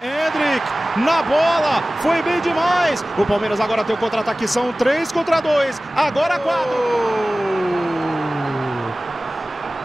Hendrick na bola, foi bem demais. O Palmeiras agora tem o contra-ataque, são três contra dois, agora quatro.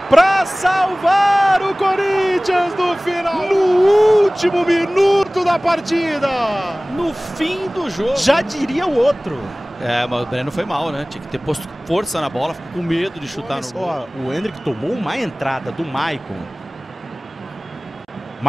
Para salvar o Corinthians no final, no último minuto da partida, no fim do jogo. Já diria o outro. É, mas o Breno foi mal, né? Tinha que ter posto força na bola, ficou com medo de chutar Mas, no gol. ó, o Hendrick tomou uma entrada do Maicon.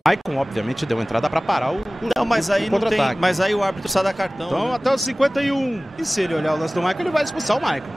Maicon, obviamente, deu entrada para parar o, o Não, mas o aí não tem, mas aí o árbitro sai da cartão. Então, né? até os 51. E se ele olhar o lance do Maicon, ele vai expulsar o Maicon.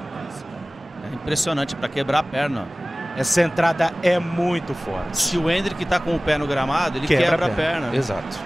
É impressionante para quebrar a perna. Essa entrada é muito forte. Se o Hendrick tá com o pé no gramado, ele quebra, a perna. Exato.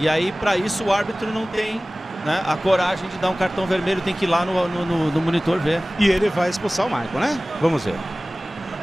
E aí, para isso, o árbitro não tem né, a coragem de dar um cartão vermelho, tem que ir lá no, no, no- no monitor ver. E ele vai expulsar o Maicon, né? Vamos ver.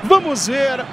Vamos ver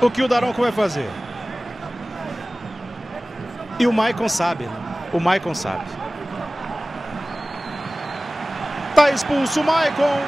o que o Daronco vai fazer. E o Maicon sabe, né? O Maicon sabe. Tá expulso o Maicon.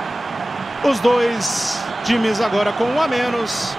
Os dois times agora com um a menos.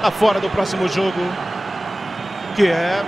Tá fora do próximo jogo. Que é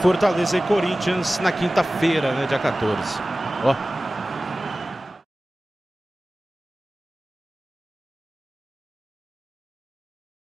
Fortaleza e Corinthians na quinta-feira, né? Dia 14. Ó.